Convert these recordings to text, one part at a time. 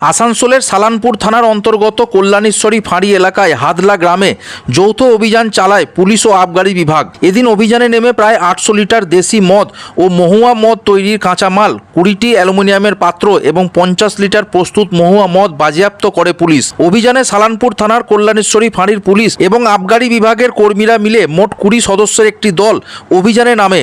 আসানসোলের সালানপুর থানার অন্তর্গত কল্যাণেশ্বরী ফাঁড়ি এলাকায় হাদলা গ্রামে যৌথ অভিযান চালায় পুলিশ ও আবগারি বিভাগ। এদিন অভিযানে নেমে প্রায় আটশো লিটার দেশি মদ ও মহুয়া মদ তৈরির কাঁচামাল, কুড়িটি অ্যালুমিনিয়ামের পাত্র এবং পঞ্চাশ লিটার প্রস্তুত মহুয়া মদ বাজেয়াপ্ত করে পুলিশ। অভিযানে সালানপুর থানার কল্যাণেশ্বরী ফাঁড়ির পুলিশ এবং আবগারি বিভাগের কর্মীরা মিলে মোট কুড়ি সদস্যের একটি দল অভিযানে নামে।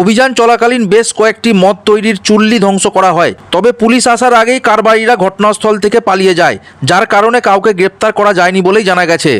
অভিযান চলাকালীন বেশ কয়েকটি মদ তৈরির চুল্লি ধ্বংস করা হয়। তবে পুলিশ আসার আগেই কারবারিরা ঘটনাস্থল থেকে পালিয়ে যায় যার কারণে কাউকে গ্রেপ্তার করা যায়নি বলেই জানা গেছে।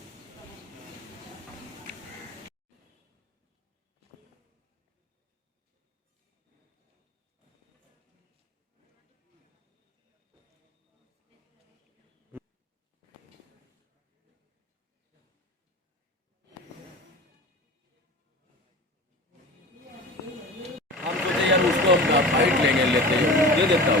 लेंगे लेते दे देता हूँ।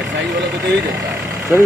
एक्साइज वाला तो दे ही देता है। सर।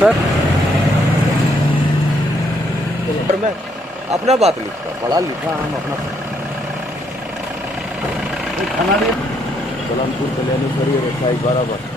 सर पर मैं अपना बात लिखता हूँ। बड़ा लिखा हम अपना। खाना भी सलामपुर कल्याणेश्वरी एस आई बराबर।